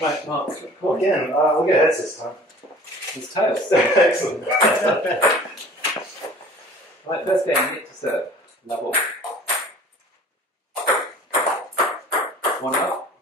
Right, Mark. Well, again, uh, we'll get heads this time. It's tails. Excellent. Right, first game, Nick to serve. Level. One up.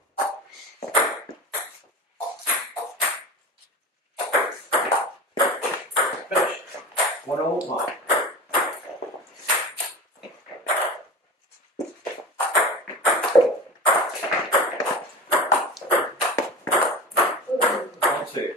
Finish. One all, Mark. One, two.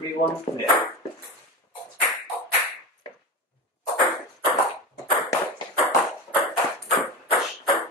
Three, one, Nick.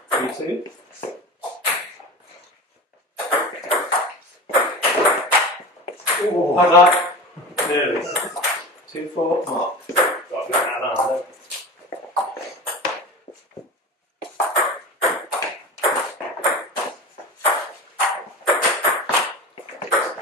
Three, two. Ooh, Hard luck. nearly. Two, four, Mark. Got that on.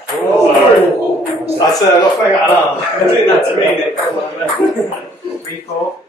Oh, I said I'm not playing that on. I that's me, Nick. Three, four.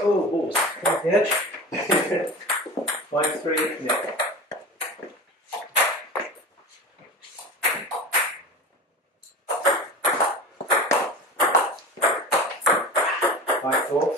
Oh. Come the edge. Five, three, Nick. Five, four.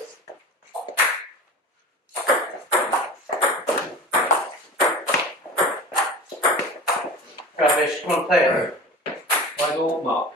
Come on, play it. Five all, Mark.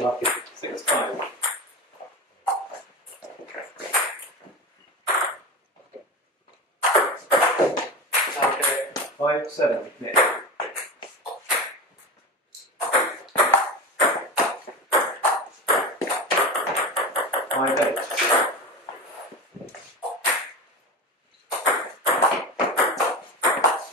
Lucky. Six, five. Okay. Five, seven, Nick. Five, eight.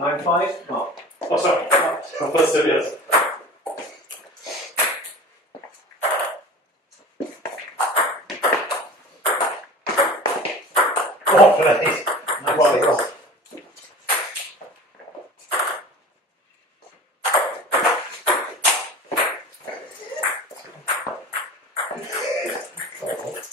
Nine, five, Mark. Oh, sorry. First to yes. Oh, please. Nine, Well, six.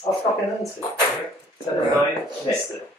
I'll fucking answer. Seven, nine. Missed it.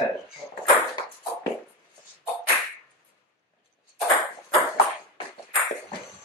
Seven, ten.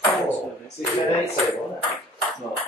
Oh, it's an eight save, wasn't it? Mark.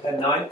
Ten, nine.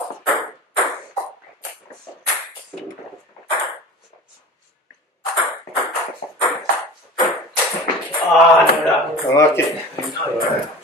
Ah, no, that. Unlucky.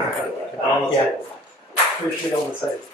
On the Yeah. table. Crucially on the table.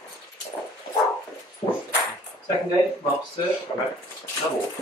Second game, Mark to serve. Double.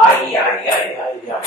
Ay, ay, ay, ay, ay.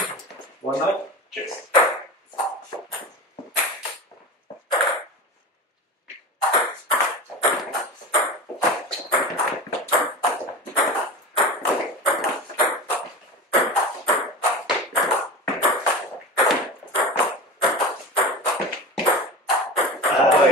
One night. Cheers.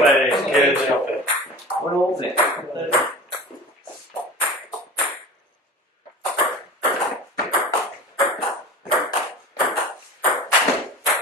Ah, way, good shopping. One all, Nick.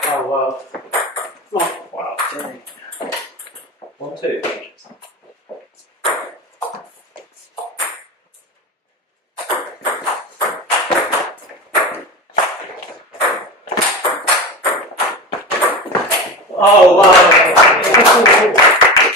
Oh, well. Oh, wow. One, two. Oh, wow.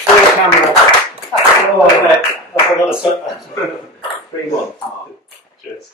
For the camera. Oh, okay. I forgot to set that. 3 1. Mark. Cheers.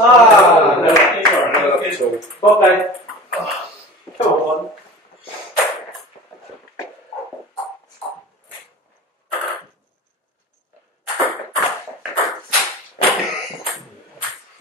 Ah, no. no, Good. sorry. Well played. Come on.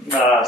Nah,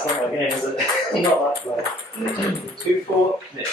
it's not my is it? not that play. 2 4. Nick.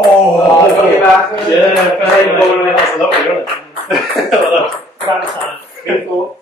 Oh, oh got you back. Yeah, fair Same play. ball, innit? That's lovely, wasn't it? Back time. 3 4.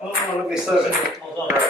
oh, lovely serving. Well done.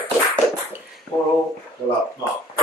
4 all. Well up. Mark.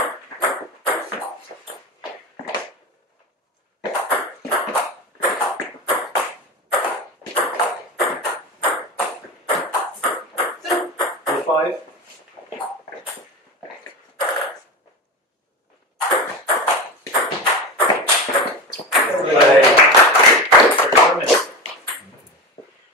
Four, five.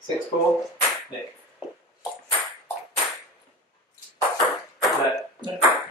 Six four. Nick. Let.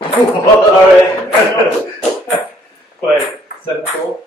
Sorry. Seven four.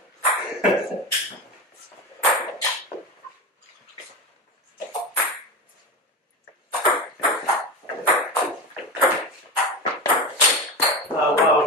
Oh wow.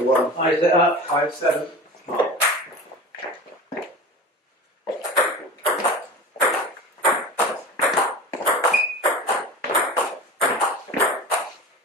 One. Eyes lit up. Five seven. Mark.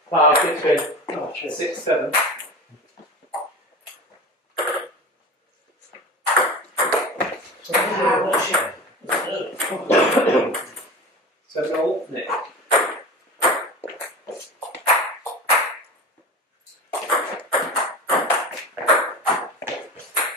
Wow, six win. Oh, cheers. Six seven. Seven all. Nick.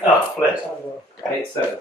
Oh, flip. Eight seven.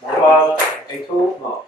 One, eight all. Mark.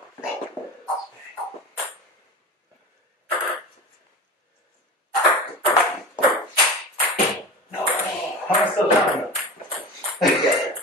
I'm still trying.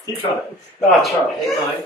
Keep trying. No, I'm trying. Eight nine.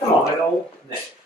Come on, all. Nick.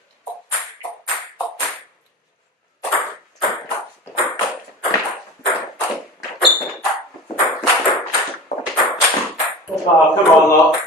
Oh, come on, lot.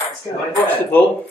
Let's go. Nine, What's the ten. ball?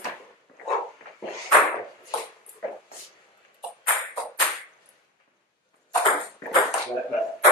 Let, let.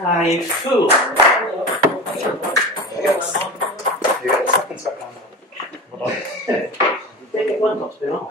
You fool. You get the second set down. Well done. They get one not to be on.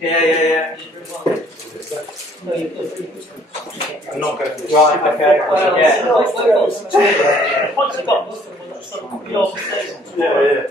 Yeah, yeah, yeah. I'm not going to Right, okay. Yeah. Yeah, yeah.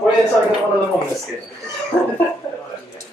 Where's I got one of them on this game?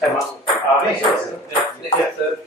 Emma. Ah, make sure it's Yeah, Nick, third.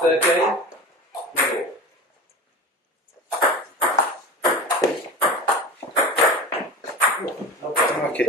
Third game. Middle. Okay.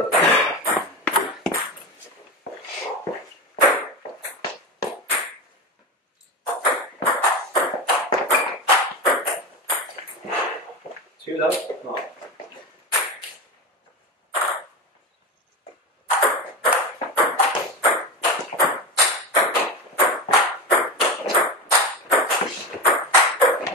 Two love. Mark.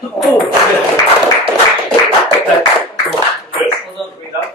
Oh, Good. Three love.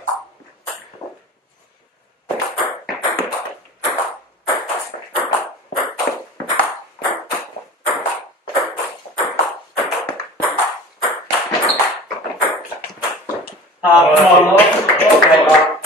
Ah, come on, Mark. Okay, Mark.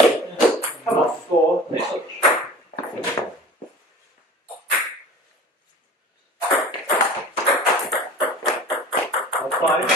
Come on. Four, Nick. On five.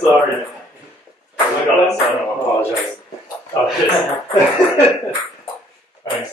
Sorry. I got it, so I don't apologize. Oh, yes. Thanks.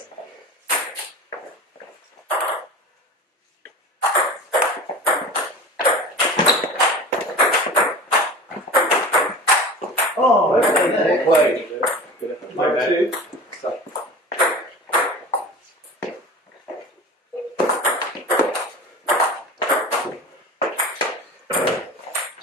Oh, okay. Play. Five, two.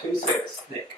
Two, six, Nick.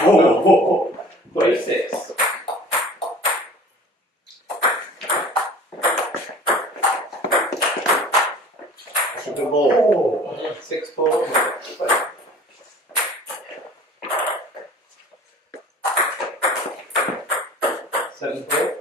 Whoa, whoa, whoa. Three, six. That's a good ball. Six, four, Nick. Seven, four.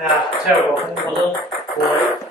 Ah, terrible. Well done. Four, Nick.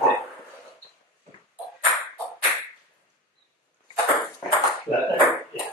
That, yeah.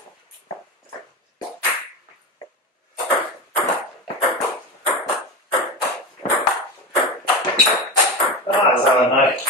Ah, so nice.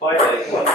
Five, eight, one.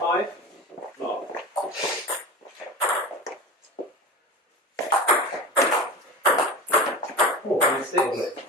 Five. Mark. Four, six.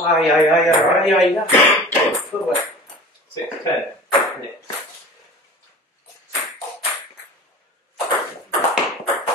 Ay, ay, ay, ay, ay, ay, ay. Six, ten. Nick.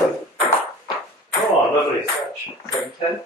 Oh, lovely ten.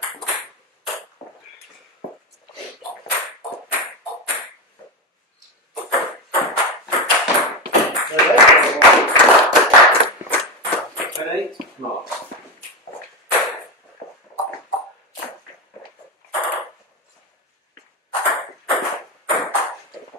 Ten, eight. Mark.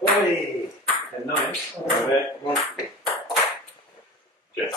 Oi. Ten, nine. Yes.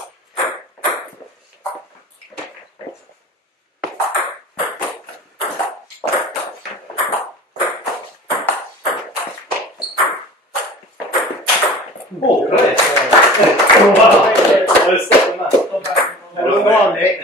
Oh, great. Oh, wow. I was stuck on that. Well done, Nick.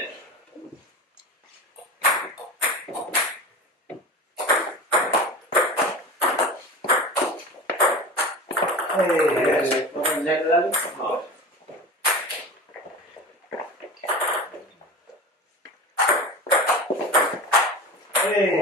Hey.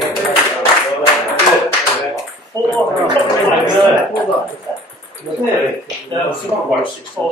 Well done, Nick. Eleven. Mark. Hey. Four.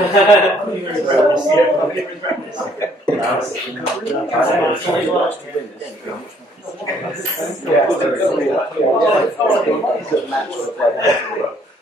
Oh, my God.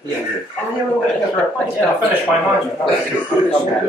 Nearly. That was not quite six. Four.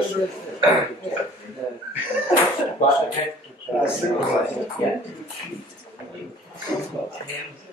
Yeah,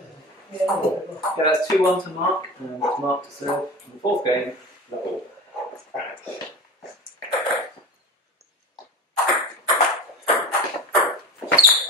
I finished. Yeah, that's 2 1 to Mark, and it's Mark to serve. In the fourth game, level.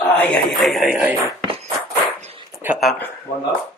Ay, ay, ay, ay, ay. Cut that. One up.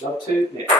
Love 2, Nick.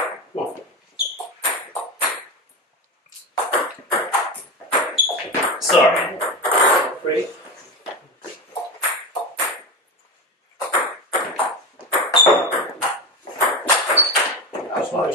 Sorry. 3. That's nice.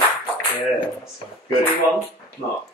Yeah, that's good. 3 1, Mark.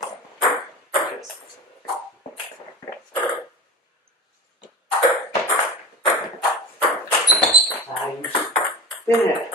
Yes. Ah, you Spin it.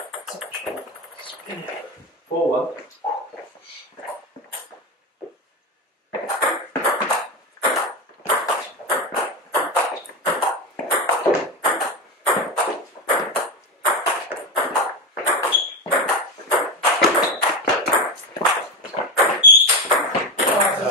Four one.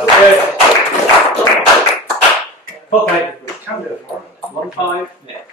Okay. One five. Nick.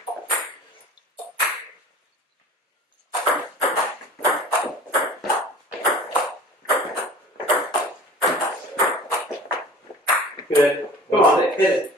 Good. Go on, hit it.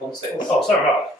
One six. Oh, sorry about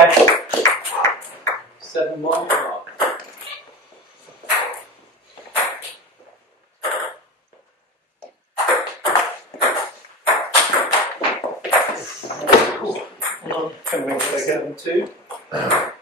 Okay. Seven one. Mark. Can we take it? Seven two.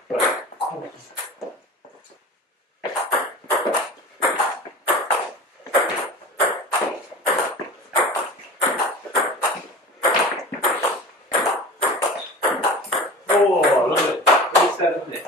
Oh, I love it. Three seven. Nick.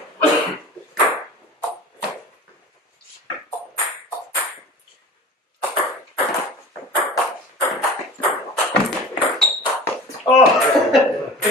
Oh! Can you help me with that?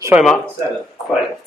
Sorry, Matt. Seven. Right.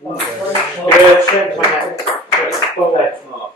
Good, shake my neck. Okay. Mark.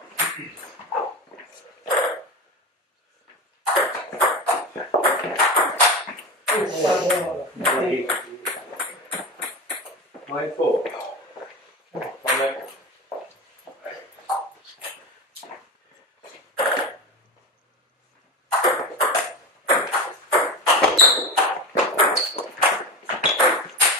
Nine four.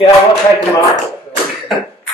Yeah, I'll take them out.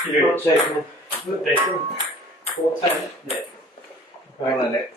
You. I'll take them. Four ten. Nick. Hang on, Nick.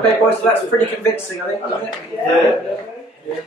Okay, boys, so that's pretty convincing, I think, isn't it? Yeah.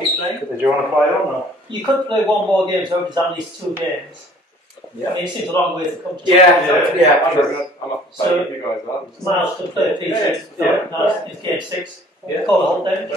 Keep playing. Did you want to play on or? You could play one more game, so it's at least two games. Yeah. I mean, it seems a long way to come to. Yeah, yeah. I'm up to So- you guys. Miles to play a PC. Yeah. So now it's, it's game six. Yeah. Call it halt then.